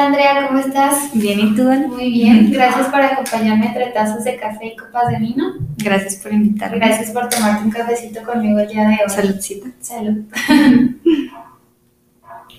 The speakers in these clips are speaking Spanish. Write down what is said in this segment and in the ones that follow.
Hola Andrea, ¿cómo estás? Bien, ¿y tú? Muy bien, gracias por acompañarme entre tazos de café y copas de vino. Gracias por invitarme. Gracias por tomarte un cafecito conmigo el día de hoy. Saludcita. Salud.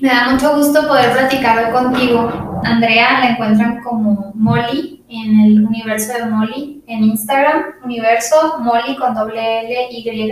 Me da mucho gusto poder platicar hoy contigo. Andrea la encuentran como Molly en el universo de Molly en Instagram, universo Molly con doble L Y.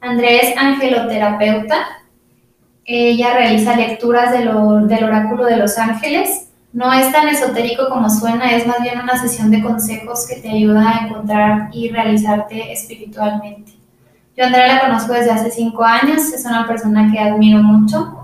Andrea es angeloterapeuta. Ella realiza lecturas del oráculo de los ángeles. No es tan esotérico como suena, es más bien una sesión de consejos que te ayuda a encontrar y realizarte espiritualmente. Yo a Andrea la conozco desde hace cinco años, es una persona que admiro mucho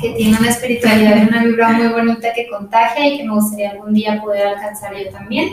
que tiene una espiritualidad y una vibra muy bonita que contagia y que me gustaría algún día poder alcanzar yo también.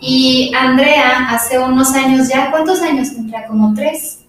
Y Andrea, hace unos años ya, ¿cuántos años tendrá? ¿Como tres?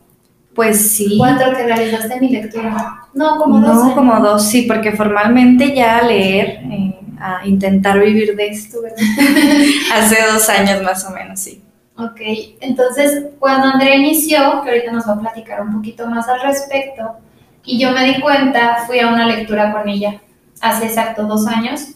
Pues sí. ¿Cuatro que realizaste mi lectura? No, como dos. No, como dos, sí, porque formalmente ya leer, eh, a intentar vivir de esto, ¿verdad? hace dos años más o menos, sí. Ok, entonces cuando Andrea inició, que ahorita nos va a platicar un poquito más al respecto, y yo me di cuenta, fui a una lectura con ella hace exacto dos años.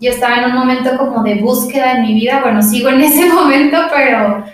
Yo estaba en un momento como de búsqueda en mi vida, bueno, sigo en ese momento, pero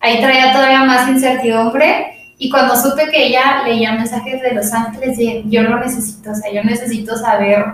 ahí traía todavía más incertidumbre. Y cuando supe que ella leía mensajes de los ángeles, dije, yo lo necesito, o sea, yo necesito saber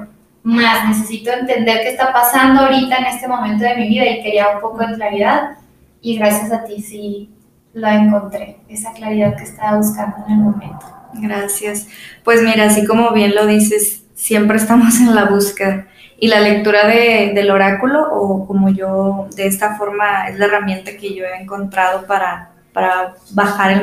más, necesito entender qué está pasando ahorita en este momento de mi vida y quería un poco de claridad. Y gracias a ti sí la encontré, esa claridad que estaba buscando en el momento. Gracias. Pues mira, así como bien lo dices, siempre estamos en la búsqueda. Y la lectura de, del oráculo, o como yo, de esta forma, es la herramienta que yo he encontrado para, para bajar el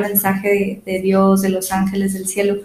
mensaje de, Dios, de los ángeles del cielo.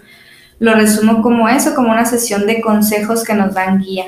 Lo resumo como eso, como una sesión de consejos que nos dan guía,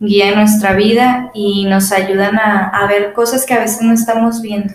guía en nuestra vida y nos ayudan a, a ver cosas que a veces no estamos viendo.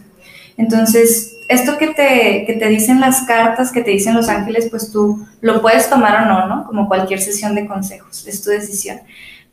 Entonces, esto que te, que te dicen las cartas, que te dicen los ángeles, pues tú lo puedes tomar o no, ¿no? Como cualquier sesión de consejos, es tu decisión.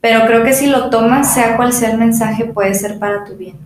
Pero creo que si lo tomas, sea cual sea el mensaje, puede ser para tu bien.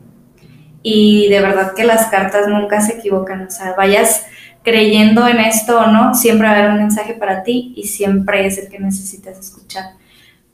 Y de verdad que las cartas nunca se equivocan, o sea, vayas creyendo en esto o no, siempre va a haber un mensaje para ti y siempre es el que necesitas escuchar.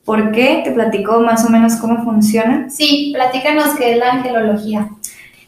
¿Por qué? ¿Te platico más o menos cómo funciona? Sí, platícanos qué es la angelología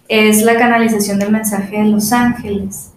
es la canalización del mensaje de los ángeles.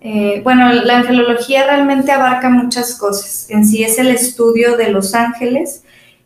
Eh, bueno, la angelología realmente abarca muchas cosas. En sí es el estudio de los ángeles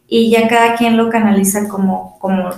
y ya cada quien lo canaliza como, como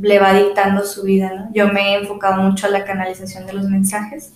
le va dictando su vida. Yo me he enfocado mucho a la canalización de los mensajes,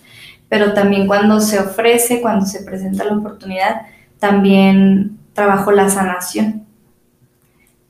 pero también cuando se ofrece, cuando se presenta la oportunidad, también trabajo la sanación,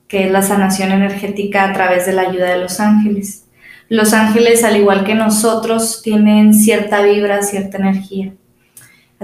que es la sanación energética a través de la ayuda de los ángeles. Los ángeles, al igual que nosotros, tienen cierta vibra, cierta energía.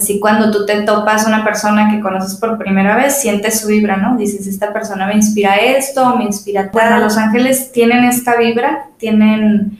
Así cuando tú te topas una persona que conoces por primera vez, sientes su vibra, ¿no? Dices, esta persona me inspira esto, me inspira tal. Bueno, los ángeles tienen esta vibra, tienen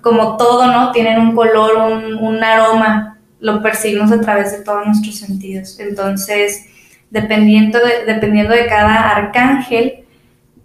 como todo, ¿no? Tienen un color, un, aroma, lo percibimos a través de todos nuestros sentidos. Entonces, dependiendo de, dependiendo de cada arcángel,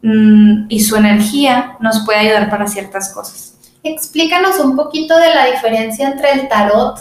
Mm, y su energía nos puede ayudar para ciertas cosas. Explícanos un poquito de la diferencia entre el tarot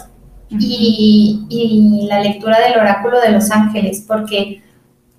y, y, la lectura del oráculo de los ángeles, porque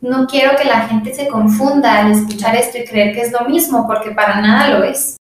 no quiero que la gente se confunda al escuchar esto y creer que es lo mismo, porque para nada lo es.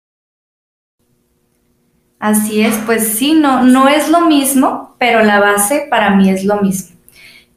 Así es, pues sí, no, no es lo mismo, pero la base para mí es lo mismo,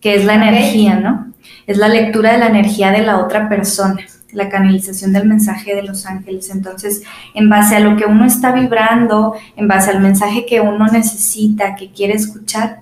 que es la energía, ¿no? Es la lectura de la energía de la otra persona la canalización del mensaje de los ángeles. Entonces, en base a lo que uno está vibrando, en base al mensaje que uno necesita, que quiere escuchar,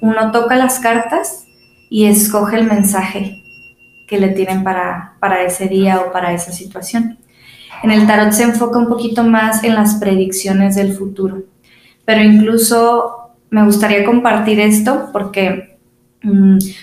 uno toca las cartas y escoge el mensaje que le tienen para, para ese día o para esa situación. En el tarot se enfoca un poquito más en las predicciones del futuro, pero incluso me gustaría compartir esto porque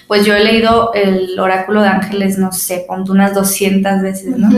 pues yo he leído el oráculo de ángeles, no sé, ponte unas 200 veces, ¿no?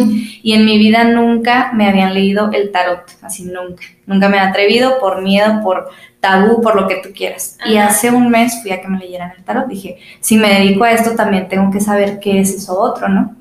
Y en mi vida nunca me habían leído el tarot, así nunca. Nunca me he atrevido por miedo, por tabú, por lo que tú quieras. Y hace un mes fui a que me leyeran el tarot. Dije, si me dedico a esto, también tengo que saber qué es eso otro, ¿no?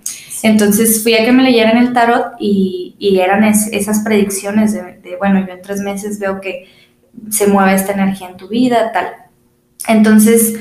Entonces fui a que me leyeran el tarot y, eran esas predicciones de, de, bueno, yo en tres meses veo que se mueve esta energía en tu vida, tal. Entonces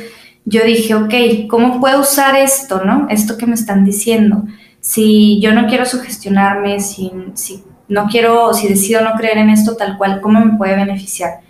yo dije, ok, ¿cómo puedo usar esto, no? Esto que me están diciendo. si yo no quiero sugestionarme, si, si no quiero, si decido no creer en esto tal cual, ¿cómo me puede beneficiar?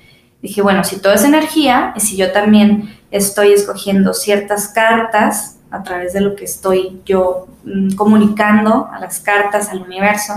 Dije, bueno, si todo es energía y si yo también estoy escogiendo ciertas cartas a través de lo que estoy yo mm, comunicando a las cartas, al universo,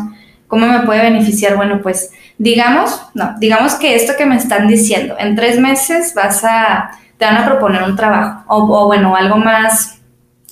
¿cómo me puede beneficiar? Bueno, pues digamos, no, digamos que esto que me están diciendo, en tres meses vas a, te van a proponer un trabajo o, o bueno, algo más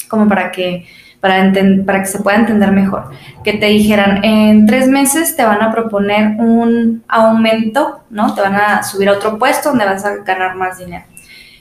como para que para, para que se pueda entender mejor. Que te dijeran, en tres meses te van a proponer un aumento, ¿no? Te van a subir a otro puesto donde vas a ganar más dinero.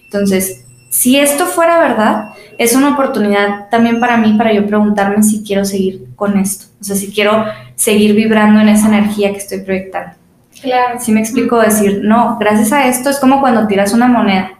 Entonces, si esto fuera verdad, es una oportunidad también para mí, para yo preguntarme si quiero seguir con esto. O sea, si quiero seguir vibrando en esa energía que estoy proyectando. Claro. Si me explico decir, no, gracias a esto es como cuando tiras una moneda,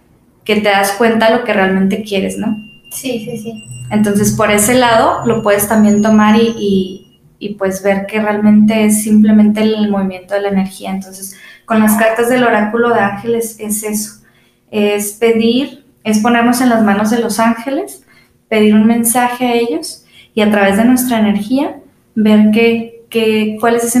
que te das cuenta lo que realmente quieres, ¿no? Sí, sí, sí. Entonces, por ese lado, lo puedes también tomar y, y, pues ver que realmente es simplemente el movimiento de la energía. Entonces, con las cartas del oráculo de ángeles es eso, es pedir, es ponernos en las manos de los ángeles, pedir un mensaje a ellos y a través de nuestra energía ver que, que, cuál es ese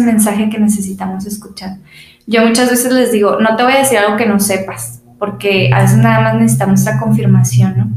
mensaje que necesitamos escuchar. Yo muchas veces les digo, no te voy a decir algo que no sepas, porque a veces nada más necesitamos esta confirmación, ¿no?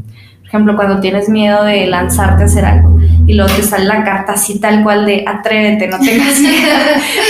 ejemplo, cuando tienes miedo de lanzarte a hacer algo y luego te sale la carta así tal cual de atrévete, no tengas miedo,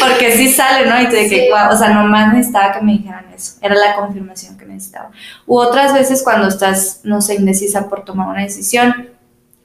porque sí sale, ¿no? Y te dije, sí. wow, o sea, nomás necesitaba que me dijeran eso, era la confirmación que necesitaba. U otras veces cuando estás, no sé, indecisa por tomar una decisión,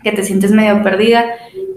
que te sientes medio perdida,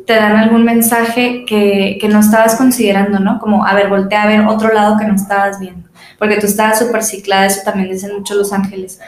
te dan algún mensaje que, que no estabas considerando, ¿no? Como, a ver, voltea a ver otro lado que no estabas viendo, porque tú estabas súper ciclada, eso también dicen mucho los ángeles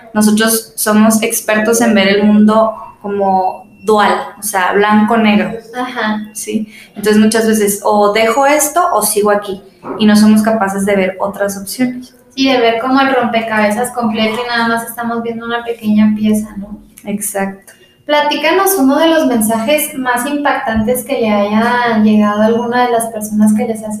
nosotros somos expertos en ver el mundo como dual, o sea, blanco-negro. Ajá. ¿Sí? Entonces muchas veces o dejo esto o sigo aquí y no somos capaces de ver otras opciones. Sí, de ver como el rompecabezas completo y nada más estamos viendo una pequeña pieza, ¿no? Exacto. Platícanos uno de los mensajes más impactantes que le haya llegado a alguna de las personas que les has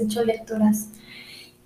hecho lecturas.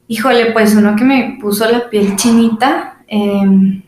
Híjole, pues uno que me puso la piel chinita. Eh,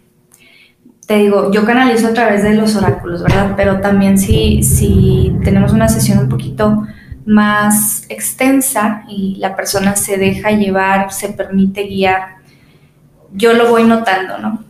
te digo, yo canalizo a través de los oráculos, ¿verdad? Pero también si, si tenemos una sesión un poquito más extensa y la persona se deja llevar, se permite guiar, yo lo voy notando, ¿no?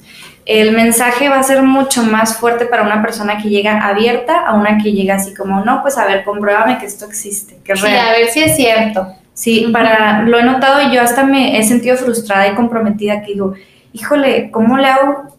El mensaje va a ser mucho más fuerte para una persona que llega abierta a una que llega así como, no, pues a ver, compruébame que esto existe, que es Sí, real. a ver si es cierto. Sí, para, lo he notado y yo hasta me he sentido frustrada y comprometida que digo, híjole, ¿cómo le hago?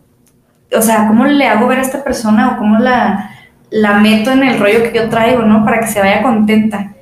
O sea, ¿cómo le hago ver a esta persona o cómo la, la meto en el rollo que yo traigo, ¿no? Para que se vaya contenta.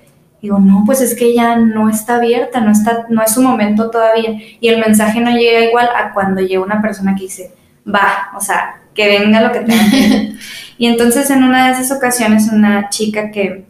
Digo, no, pues es que ella no está abierta, no, está, no es su momento todavía. Y el mensaje no llega igual a cuando llega una persona que dice, va, o sea, que venga lo que tenga que. Y entonces en una de esas ocasiones una chica que,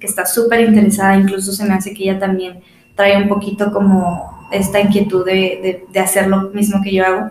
que está súper interesada, incluso se me hace que ella también trae un poquito como esta inquietud de, de, de hacer lo mismo que yo hago.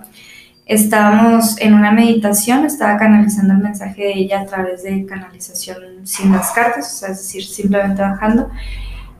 Estábamos en una meditación, estaba canalizando el mensaje de ella a través de canalización sin las cartas, o sea, es decir, simplemente bajando.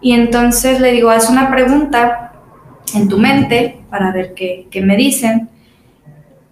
Y entonces le digo, haz una pregunta en tu mente para ver qué, qué me dicen.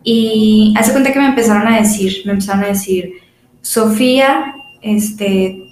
Y hace cuenta que me empezaron a decir, me empezaron a decir, Sofía, este,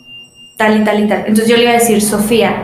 tal y tal y tal. Entonces yo le iba a decir, Sofía.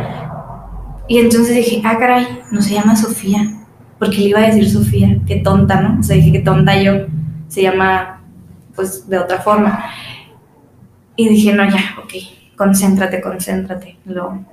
Y entonces dije, ah, caray, no se llama Sofía. Porque le iba a decir Sofía, qué tonta, ¿no? O sea, dije, qué tonta yo. Se llama, pues, de otra forma. Y dije, no, ya, ok, concéntrate, concéntrate. Lo...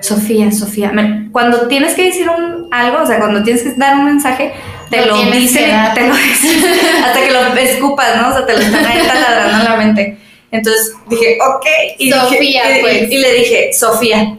Sofía, Sofía. Cuando tienes que decir algo, o sea, cuando tienes que dar un mensaje, te Lo lo, tienes dice, que dar. te lo dice, hasta que lo escupas, ¿no? O sea, te lo están ahí taladrando en la mente. Entonces dije, ok. Y Sofía, y- pues. Y le dije, Sofía.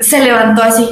Se levantó así.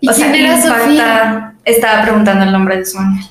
¿Y O sea, quién era. Sofía? Estaba preguntando el nombre de su ángel.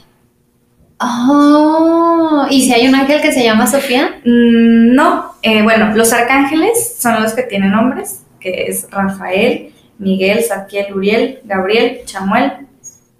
Oh, ¿y si hay un ángel que se llama Sofía? Mm, no, eh, bueno, los arcángeles son los que tienen nombres, que es Rafael, Miguel, Zadkiel, Uriel, Gabriel, Chamuel.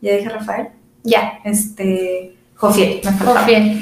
¿Ya dije Rafael? Ya, Este, Jofiel, me faltaba. Jofiel.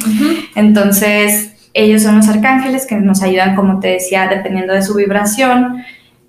Entonces, ellos son los arcángeles que nos ayudan, como te decía, dependiendo de su vibración,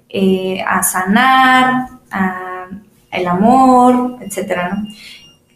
eh, a sanar, a el amor, etcétera, ¿no?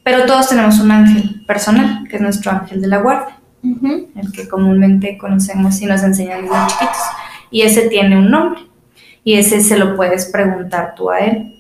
Pero todos tenemos un ángel personal, que es nuestro ángel de la guardia, el que comúnmente conocemos y nos enseñan desde chiquitos. y ese tiene un nombre y ese se lo puedes preguntar tú a él.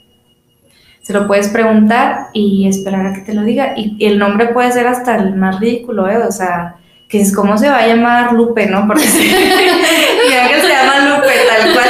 Se lo puedes preguntar y esperar a que te lo diga. Y, el nombre puede ser hasta el más ridículo, ¿eh? O sea, que es como se va a llamar Lupe, ¿no? Porque se, que se llama Lupe, tal cual.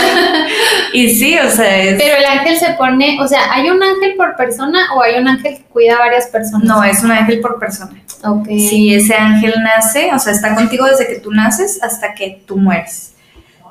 Y sí, o sea, es... Pero el ángel se pone, o sea, ¿hay un ángel por persona o hay un ángel que cuida a varias personas? No, es un ángel por persona. Ok. Sí, ese ángel nace, o sea, está contigo desde que tú naces hasta que tú mueres.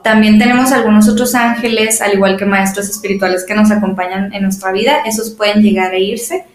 También tenemos algunos otros ángeles, al igual que maestros espirituales que nos acompañan en nuestra vida. Esos pueden llegar e irse,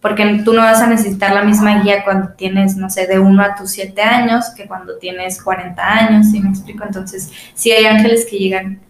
porque tú no vas a necesitar la misma guía cuando tienes, no sé, de uno a tus siete años que cuando tienes 40 años, ¿sí me explico? Entonces, sí hay ángeles que llegan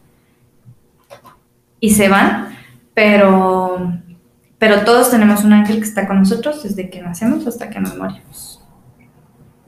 y se van, pero, pero todos tenemos un ángel que está con nosotros desde que nacemos hasta que nos morimos.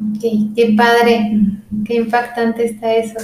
Ok, qué padre, qué impactante está eso.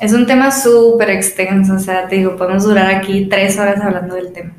Es un tema súper extenso, o sea, te digo, podemos durar aquí tres horas hablando del tema.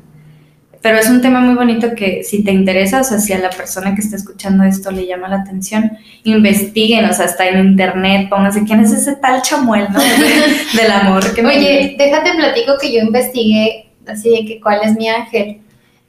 Pero es un tema muy bonito que si te interesa, o sea, si a la persona que está escuchando esto le llama la atención, investiguen, o sea, está en internet, pónganse quién es ese tal chamuel, ¿no? del amor que Oye, déjate platico que yo investigué así de que cuál es mi ángel.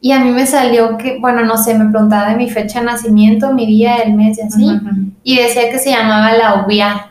Y a mí me salió que, bueno, no sé, me preguntaba de mi fecha de nacimiento, mi día, el mes y así. Y decía que se llamaba la ubia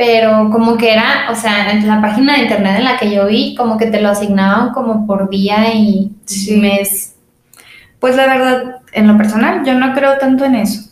pero como que era, o sea, en la página de internet en la que yo vi, como que te lo asignaban como por día y mes. Pues la verdad, en lo personal, yo no creo tanto en eso.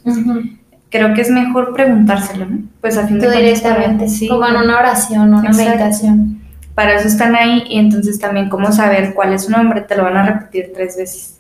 Creo que es mejor preguntárselo, ¿no? Pues a fin de cuentas. directamente, sí. Como en una oración, una meditación. Para eso están ahí y entonces también cómo saber cuál es su nombre, te lo van a repetir tres veces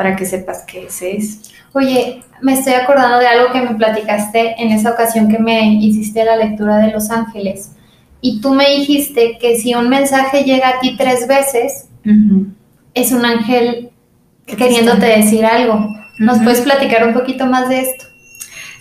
para que sepas qué ese es. Oye, me estoy acordando de algo que me platicaste en esa ocasión que me hiciste la lectura de Los Ángeles. Y tú me dijiste que si un mensaje llega a ti tres veces, es un ángel queriéndote decir algo. ¿Nos puedes platicar un poquito más de esto?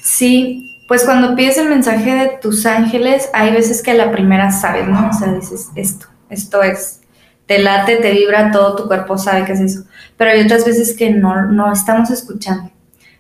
Sí, pues cuando pides el mensaje de tus ángeles, hay veces que a la primera sabes, ¿no? O sea, dices, esto, esto es, te late, te vibra, todo tu cuerpo sabe que es eso. Pero hay otras veces que no, no estamos escuchando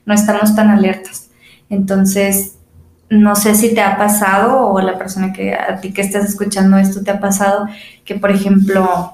no estamos tan alertas. Entonces, no sé si te ha pasado o la persona que a ti que estás escuchando esto te ha pasado que, por ejemplo,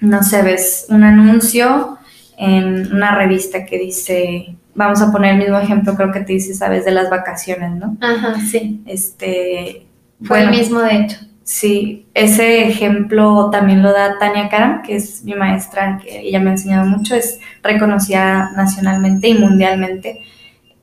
no sé, ves un anuncio en una revista que dice, vamos a poner el mismo ejemplo, creo que te dice, sabes, de las vacaciones, ¿no? Ajá, sí. Este, fue el mismo, de hecho. Sí, ese ejemplo también lo da Tania Karam, que es mi maestra, que ella me ha enseñado mucho, es reconocida nacionalmente y mundialmente.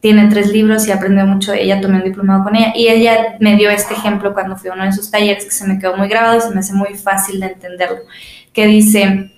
Tiene tres libros y aprendió mucho. Ella tomé un diplomado con ella y ella me dio este ejemplo cuando fui a uno de sus talleres que se me quedó muy grabado y se me hace muy fácil de entenderlo. Que dice,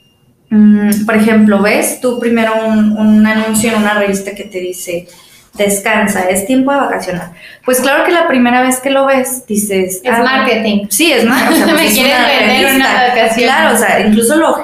mm, por ejemplo, ves tú primero un, un anuncio en una revista que te dice, descansa, es tiempo de vacacionar. Pues claro que la primera vez que lo ves, dices... Es ah, marketing. Sí, es marketing. Me pues quieres vender una vacación. Claro, o sea, incluso lo,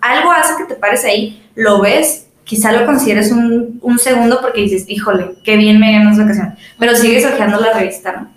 algo hace que te pares ahí, lo ves, quizá lo consideres un, un segundo porque dices, híjole, qué bien me ganas vacaciones, pero sigues ojeando la revista, ¿no?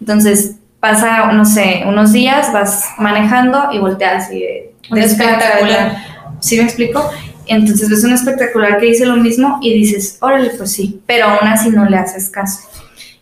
Entonces pasa, no sé, unos días, vas manejando y volteas y... Un espectacular. ¿Sí me explico? Entonces ves un espectacular que dice lo mismo y dices, órale, pues sí, pero aún así no le haces caso.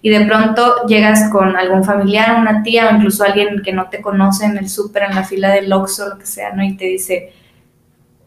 Y de pronto llegas con algún familiar, una tía o incluso alguien que no te conoce en el súper, en la fila del Oxxo, lo que sea, ¿no? Y te dice,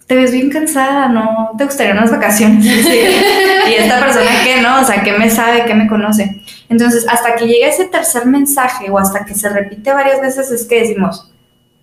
te ves bien cansada, ¿no? ¿Te gustaría unas vacaciones? y esta persona, ¿qué no? O sea, ¿qué me sabe? ¿Qué me conoce? Entonces, hasta que llega ese tercer mensaje o hasta que se repite varias veces es que decimos,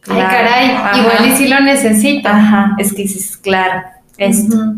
Ay, caray, igual y si lo necesita. Ajá, es que dices, claro esto.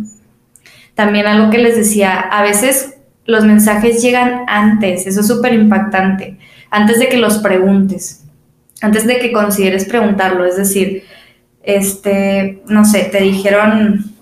También algo que les decía, a veces los mensajes llegan antes, eso es súper impactante, antes de que los preguntes, antes de que consideres preguntarlo, es decir, este, no sé, te dijeron,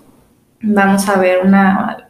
vamos a ver, una,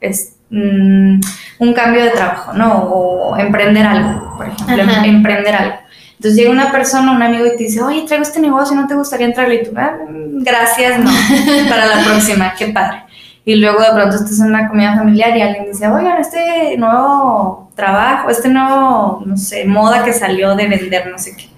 mm, un cambio de trabajo, ¿no? O emprender algo, por ejemplo, emprender algo. Entonces llega una persona, un amigo y te dice, oye, traigo este negocio, ¿no te gustaría entrar? Y tú, ah, gracias, no, para la próxima, qué padre. Y luego de pronto estás en una comida familiar y alguien dice, oigan, este nuevo trabajo, este nuevo, no sé, moda que salió de vender, no sé qué.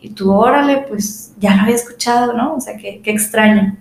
Y tú, órale, pues ya lo había escuchado, ¿no? O sea, qué, qué extraño.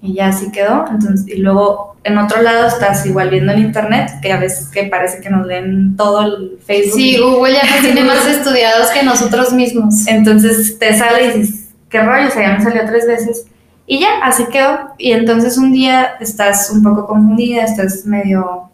Y ya así quedó. Entonces, y luego en otro lado estás igual viendo en internet, que a veces que parece que nos leen todo el Facebook. Sí, Google ya nos tiene más estudiados que nosotros mismos. Entonces te sale y dices, qué rollo, o sea, ya me salió tres veces. Y ya, así quedó. Y entonces un día estás un poco confundida, estás medio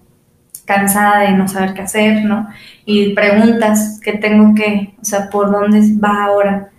cansada de no saber qué hacer, ¿no? Y preguntas, ¿qué tengo que, o sea, por dónde va ahora?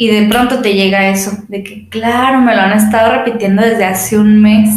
Y de pronto te llega eso, de que claro, me lo han estado repitiendo desde hace un mes,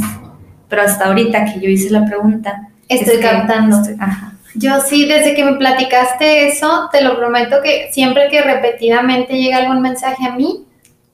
pero hasta ahorita que yo hice la pregunta. Estoy captando. ajá. Yo sí, desde que me platicaste eso, te lo prometo que siempre que repetidamente llega algún mensaje a mí,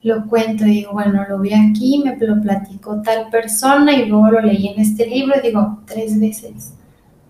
lo cuento y digo, bueno, lo vi aquí, me lo platicó tal persona y luego lo leí en este libro y digo, tres veces.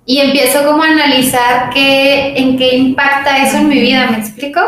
Y empiezo como a analizar qué, en qué impacta eso en mi vida, ¿me explico?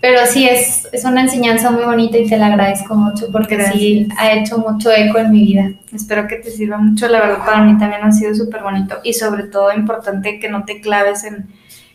Pero sí, es, es una enseñanza muy bonita y te la agradezco mucho porque sí ha hecho mucho eco en mi vida. Espero que te sirva mucho, la verdad para mí también ha sido súper bonito y sobre todo importante que no te claves en,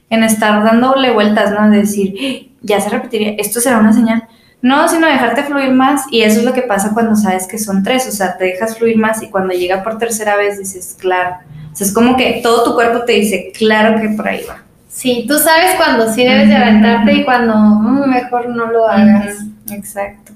en estar dándole vueltas, ¿no? De decir, ¡Ah! ya se repetiría, esto será una señal. No, sino dejarte fluir más y eso es lo que pasa cuando sabes que son tres, o sea, te dejas fluir más y cuando llega por tercera vez dices, claro. O sea, es como que todo tu cuerpo te dice, claro que por ahí va. Sí, tú sabes cuando sí debes de aventarte y cuando mm, mejor no lo hagas. Exacto.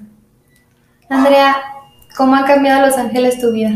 Andrea, ¿cómo ha cambiado Los Ángeles tu vida?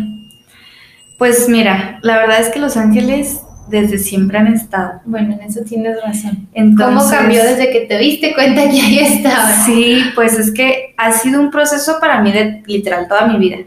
Pues mira, la verdad es que Los Ángeles desde siempre han estado. Bueno, en eso tienes razón. ¿Cómo cambió desde que te diste cuenta que ahí estaba? Sí, pues es que ha sido un proceso para mí de literal toda mi vida.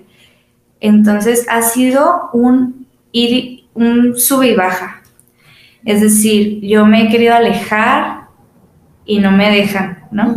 Entonces ha sido un ir, un sube y baja. Es decir, yo me he querido alejar y no me dejan, ¿no?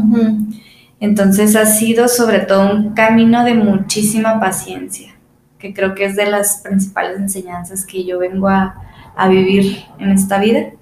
Entonces ha sido sobre todo un camino de muchísima paciencia, que creo que es de las principales enseñanzas que yo vengo a, vivir en esta vida,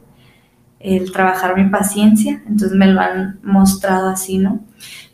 el trabajar mi paciencia, entonces me lo han mostrado así, ¿no?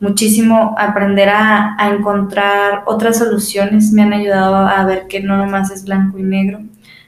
Muchísimo aprender a, a encontrar otras soluciones me han ayudado a ver que no nomás es blanco y negro,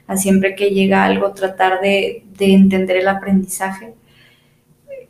a siempre que llega algo tratar de, entender el aprendizaje,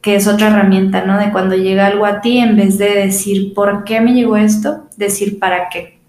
que es otra herramienta, ¿no? De cuando llega algo a ti, en vez de decir, ¿por qué me llegó esto? Decir, ¿para qué?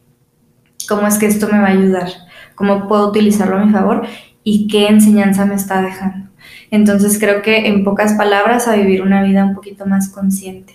¿Cómo es que esto me va a ayudar? ¿Cómo puedo utilizarlo a mi favor? ¿Y qué enseñanza me está dejando? Entonces creo que en pocas palabras a vivir una vida un poquito más consciente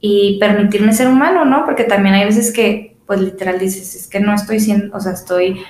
y permitirme ser humano, ¿no? Porque también hay veces que, pues literal dices, es que no estoy siendo, o sea, estoy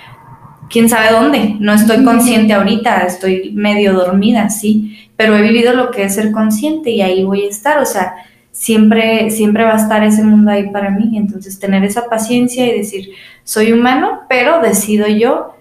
quién sabe dónde. No estoy consciente ahorita, estoy medio dormida, sí, pero he vivido lo que es ser consciente y ahí voy a estar, o sea, siempre, siempre va a estar ese mundo ahí para mí. Entonces, tener esa paciencia y decir, soy humano, pero decido yo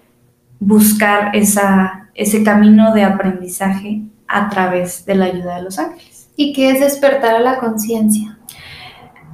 buscar esa, ese camino de aprendizaje a través de la ayuda de los ángeles. ¿Y qué es despertar a la conciencia?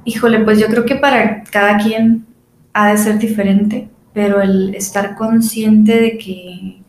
Híjole, pues yo creo que para cada quien ha de ser diferente pero el estar consciente de que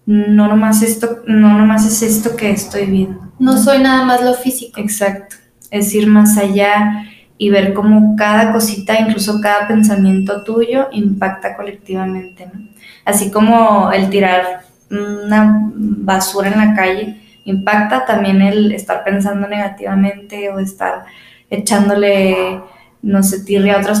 no nomás esto, no nomás es esto que estoy viendo. No soy nada más lo físico. Exacto. Es ir más allá y ver cómo cada cosita, incluso cada pensamiento tuyo, impacta colectivamente, ¿no? Así como el tirar una basura en la calle impacta, también el estar pensando negativamente o estar echándole, no sé, tirre a otras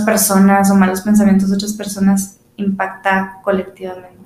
personas o malos pensamientos a otras personas impacta colectivamente.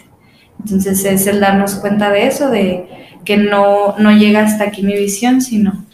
Entonces es el darnos cuenta de eso, de que no, no llega hasta aquí mi visión, sino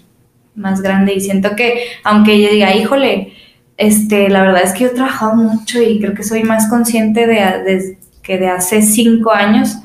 más grande. Y siento que, aunque yo diga, híjole, este, la verdad es que yo he trabajado mucho y creo que soy más consciente de, que de hace cinco años.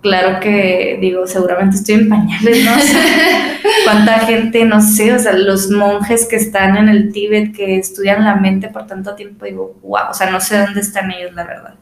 Claro que digo, seguramente estoy en pañales, ¿no? cuánta gente, no sé, o sea, los monjes que están en el Tíbet, que estudian la mente por tanto tiempo, digo, wow, o sea, no sé dónde están ellos, la verdad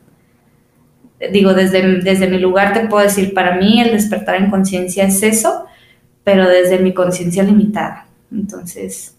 digo, desde, desde mi lugar te puedo decir, para mí el despertar en conciencia es eso, pero desde mi conciencia limitada. Entonces...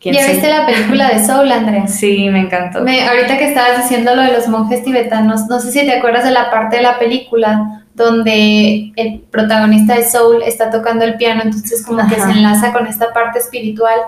¿Ya viste la película de Soul, Andrea? Sí, me encantó. ahorita que estabas diciendo lo de los monjes tibetanos, no sé si te acuerdas de la parte de la película donde el protagonista de Soul está tocando el piano, entonces como que se enlaza con esta parte espiritual.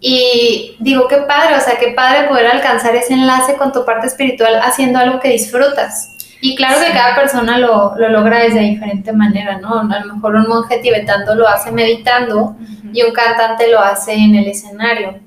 Y digo, qué padre, o sea, qué padre poder alcanzar ese enlace con tu parte espiritual haciendo algo que disfrutas. Y claro que cada persona lo, lo, logra desde diferente manera, ¿no? A lo mejor un monje tibetano lo hace meditando y un cantante lo hace en el escenario.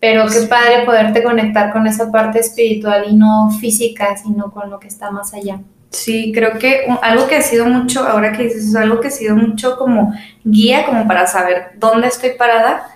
Pero qué padre poderte conectar con esa parte espiritual y no física, sino con lo que está más allá. Sí, creo que algo que ha sido mucho, ahora que dices, es algo que ha sido mucho como guía, como para saber dónde estoy parada,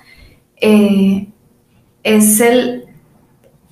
eh, es el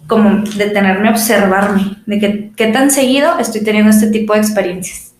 como detenerme a observarme, de que, qué tan seguido estoy teniendo este tipo de experiencias,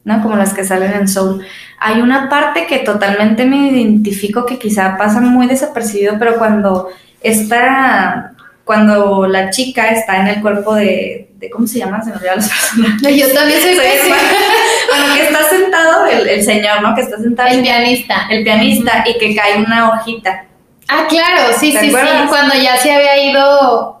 ¿no? Como las que salen en Soul. Hay una parte que totalmente me identifico que quizá pasa muy desapercibido, pero cuando está, cuando la chica está en el cuerpo de, ¿cómo se llama? Se me olvidan las personas. Yo también soy, Bueno, que está sentado el, el, señor, ¿no? Que está sentado. El pianista. El pianista y que cae una hojita. Ah, claro, sí, sí, sí. Cuando ya se había ido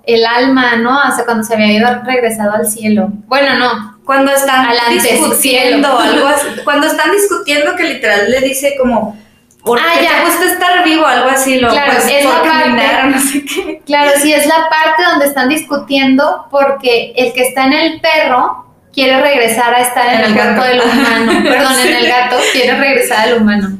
el alma, ¿no? Hasta cuando se había ido regresado al cielo. Bueno, no. Cuando están discutiendo algo así, Cuando están discutiendo que literal le dice como. ¿Por ah, ya. te gusta estar vivo? Algo así, lo claro, pues, es la parte, no sé qué. Claro, sí, es la parte donde están discutiendo porque el que está en el perro quiere regresar a estar en, el, cuerpo del humano, perdón, en el gato, quiere regresar al humano.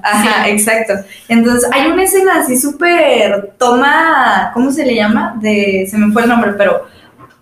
Ajá, exacto. Entonces, hay una escena así súper toma, ¿cómo se le llama? De, se me fue el nombre, pero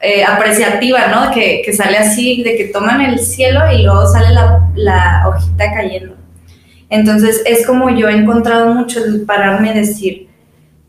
eh, apreciativa, ¿no? Que, que, sale así, de que toman el cielo y luego sale la, la hojita cayendo. Entonces, es como yo he encontrado mucho el pararme y decir,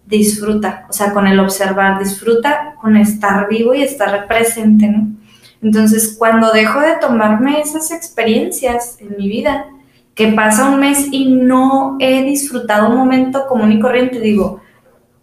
disfruta, o sea, con el observar, disfruta con estar vivo y estar presente, ¿no? Entonces, cuando dejo de tomarme esas experiencias en mi vida, que pasa un mes y no he disfrutado un momento común y corriente, digo,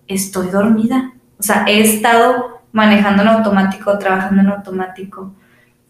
estoy dormida. O sea, he estado manejando en automático, trabajando en automático.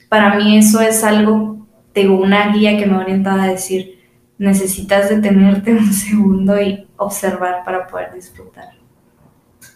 Para mí eso es algo de una guía que me ha orientado a decir, necesitas detenerte un segundo y observar para poder disfrutar.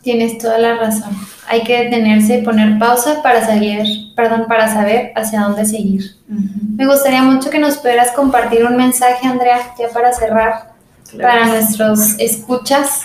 Tienes toda la razón. Hay que detenerse y poner pausa para seguir, perdón, para saber hacia dónde seguir. Me gustaría mucho que nos pudieras compartir un mensaje, Andrea, ya para cerrar, para nuestros escuchas,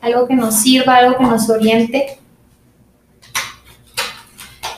algo que nos sirva, algo que nos oriente.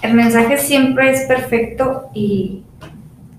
El mensaje siempre es perfecto y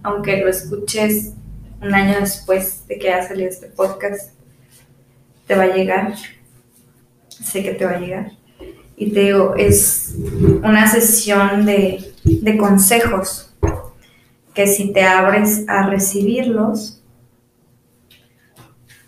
aunque lo escuches un año después de que haya salido este podcast, te va a llegar sé que te va a llegar. Y te digo, es una sesión de, de consejos que si te abres a recibirlos,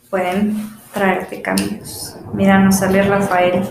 pueden traerte cambios. Mira, nos sale Rafael.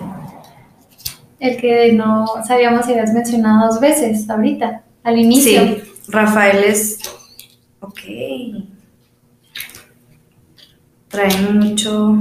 El que no sabíamos si habías mencionado dos veces ahorita, al inicio. Sí, Rafael es. Ok. Trae mucho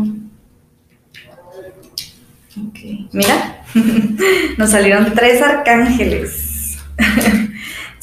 Ok, mira, nos salieron tres arcángeles.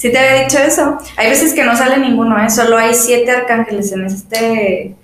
Si te había dicho eso. Hay veces que no sale ninguno, ¿eh? solo hay siete arcángeles en este,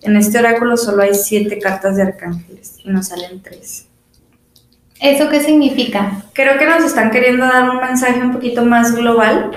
en este oráculo, solo hay siete cartas de arcángeles y nos salen tres. ¿Eso qué significa? Creo que nos están queriendo dar un mensaje un poquito más global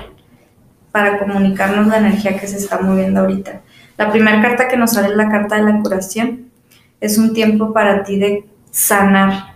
para comunicarnos la energía que se está moviendo ahorita. La primera carta que nos sale es la carta de la curación. Es un tiempo para ti de sanar.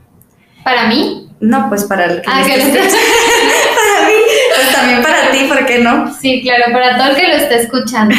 ¿Para mí? No, pues para el que ah, que lo para mí, pues también para ti, ¿por qué no? Sí, claro, para todo el que lo esté escuchando.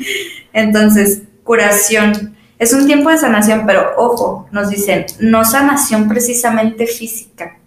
Entonces, curación. Es un tiempo de sanación, pero ojo, nos dicen, no sanación precisamente física.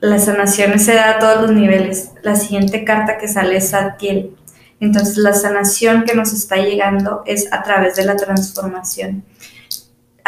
La sanación se da a todos los niveles. La siguiente carta que sale es Atiel. Entonces, la sanación que nos está llegando es a través de la transformación.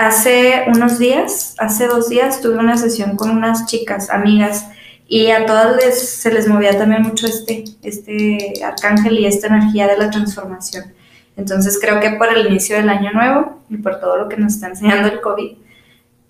Hace unos días, hace dos días, tuve una sesión con unas chicas, amigas, y a todas les, se les movía también mucho este, este arcángel y esta energía de la transformación. Entonces creo que por el inicio del año nuevo y por todo lo que nos está enseñando el COVID,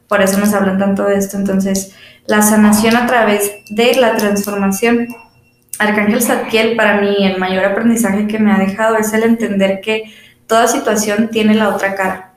por eso nos hablan tanto de esto. Entonces, la sanación a través de la transformación. Arcángel Zadkiel, para mí, el mayor aprendizaje que me ha dejado es el entender que toda situación tiene la otra cara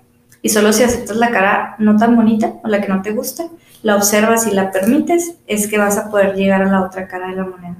y solo si aceptas la cara no tan bonita o la que no te gusta, la observas y la permites, es que vas a poder llegar a la otra cara de la moneda.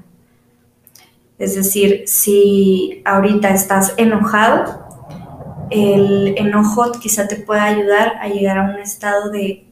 Es decir, si ahorita estás enojado, el enojo quizá te pueda ayudar a llegar a un estado de,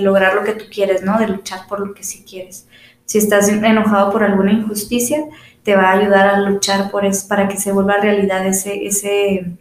lograr lo que tú quieres, ¿no? De luchar por lo que sí quieres. Si estás enojado por alguna injusticia, te va a ayudar a luchar por eso, para que se vuelva realidad ese, ese,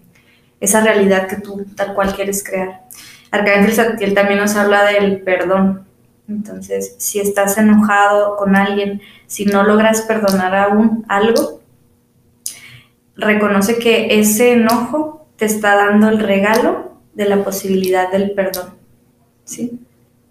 esa realidad que tú tal cual quieres crear. Arcángel Satiel también nos habla del perdón. Entonces, si estás enojado con alguien, si no logras perdonar aún algo, reconoce que ese enojo te está dando el regalo de la posibilidad del perdón. ¿Sí?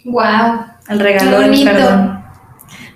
Wow. El regalo del perdón.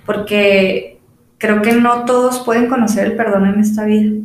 Porque creo que no todos pueden conocer el perdón en esta vida.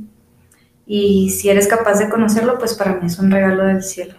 Y si eres capaz de conocerlo, pues para mí es un regalo del cielo.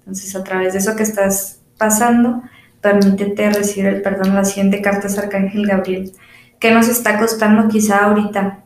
Entonces, a través de eso que estás pasando, permítete recibir el perdón. La siguiente carta es Arcángel Gabriel. ¿Qué nos está costando quizá ahorita?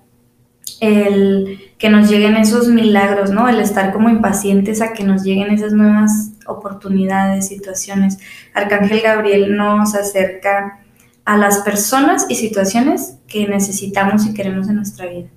El que nos lleguen esos milagros, ¿no? El estar como impacientes a que nos lleguen esas nuevas oportunidades, situaciones. Arcángel Gabriel nos acerca a las personas y situaciones que necesitamos y queremos en nuestra vida.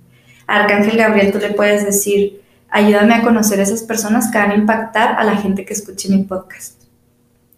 Arcángel Gabriel, tú le puedes decir, ayúdame a conocer esas personas que van a impactar a la gente que escuche mi podcast.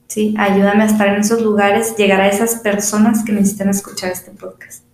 ¿Sí? Ayúdame a estar en esos lugares, llegar a esas personas que necesitan escuchar este podcast.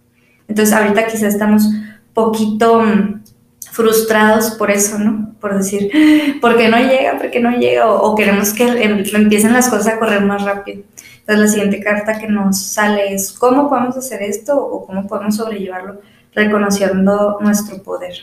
Entonces, ahorita quizá estamos poquito mm, frustrados por eso, ¿no? Por decir, ¿por qué no llega? ¿Por qué no llega? O, queremos que em, empiecen las cosas a correr más rápido. Entonces, la siguiente carta que nos sale es, ¿cómo podemos hacer esto o cómo podemos sobrellevarlo? Reconociendo nuestro poder.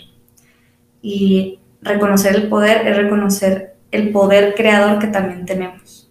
Y reconocer el poder es reconocer el poder creador que también tenemos,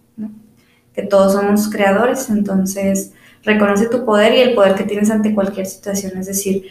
que todos somos creadores, entonces reconoce tu poder y el poder que tienes ante cualquier situación, es decir,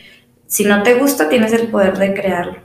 si no te gusta, tienes el poder de crearlo.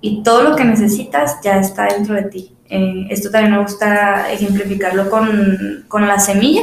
Y todo lo que necesitas ya está dentro de ti. Eh, esto también me gusta ejemplificarlo con, con la semilla,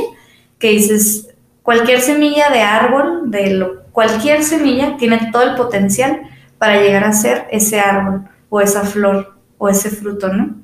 que dices, cualquier semilla de árbol, de lo cualquier semilla tiene todo el potencial para llegar a ser ese árbol o esa flor o ese fruto, ¿no?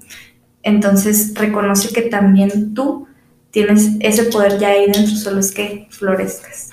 Entonces reconoce que también tú tienes ese poder ya ahí dentro, solo es que florezcas.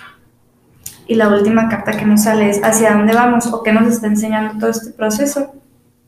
Y la última carta que nos sale es hacia dónde vamos o qué nos está enseñando todo este proceso.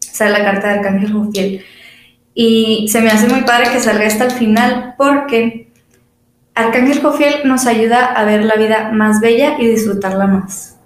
Sale la carta de Arcángel Rufiel. Y se me hace muy padre que salga hasta el final porque Arcángel Jofiel nos ayuda a ver la vida más bella y disfrutarla más.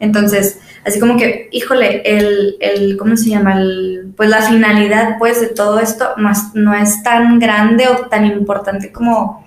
Entonces, así como que, híjole, el, el ¿cómo se llama? pues la finalidad, pues, de todo esto no es, no es tan grande o tan importante como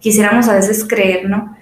quisiéramos a veces creer, ¿no?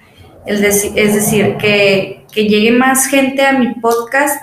Decir, es decir que, que llegue más gente a mi podcast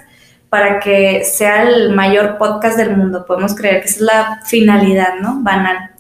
para que sea el mayor podcast del mundo. Podemos creer que esa es la finalidad, ¿no? Banal.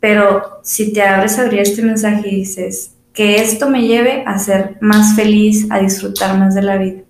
Pero si te abres a abrir este mensaje y dices, que esto me lleve a ser más feliz, a disfrutar más de la vida.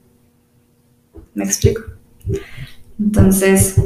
¿Me explico? Entonces,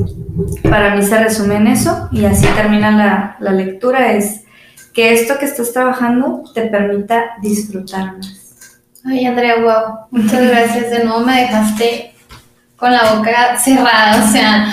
para mí se resume en eso y así termina la, la lectura, es que esto que estás trabajando te permita disfrutar más. Ay, Andrea, wow, muchas gracias. De nuevo me dejaste con la boca cerrada, o sea,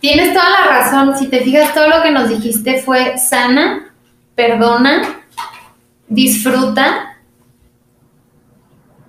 Tienes toda la razón. Si te fijas, todo lo que nos dijiste fue sana, perdona, disfruta.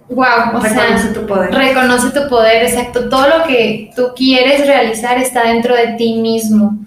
Wow, o reconoce tu poder. Reconoce tu poder, exacto. Todo lo que tú quieres realizar está dentro de ti mismo.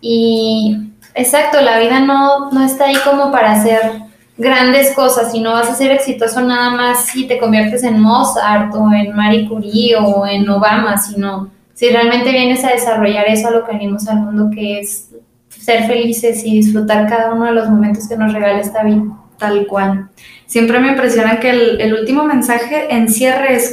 Y exacto, la vida no, no está ahí como para hacer grandes cosas, y no vas a ser exitoso nada más si te conviertes en Mozart o en Marie Curie o en Obama, sino si realmente vienes a desarrollar eso a lo que venimos al mundo, que es ser felices y disfrutar cada uno de los momentos que nos regala esta vida. Tal cual. Siempre me impresiona que el, último mensaje en cierre es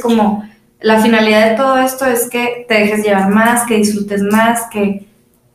como, la finalidad de todo esto es que te dejes llevar más, que disfrutes más, que,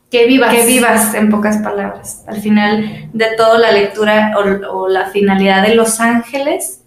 que vivas. Que vivas, en pocas palabras. Al final de todo, la lectura o, o la finalidad de los ángeles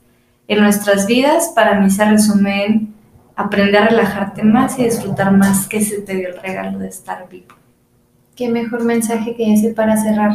en nuestras vidas, para mí se resume en aprender a relajarte más y disfrutar más que se te dio el regalo de estar vivo. Qué mejor mensaje que ese para cerrar.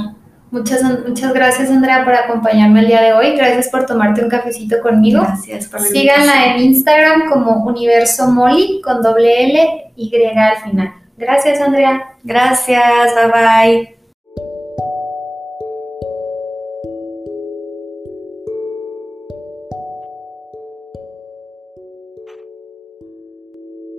Muchas, muchas gracias, Andrea, por acompañarme el día de hoy. Gracias por tomarte un cafecito conmigo. Gracias por Síganla en Instagram como Universo Molly con doble L Y al final. Gracias, Andrea. Gracias, bye bye.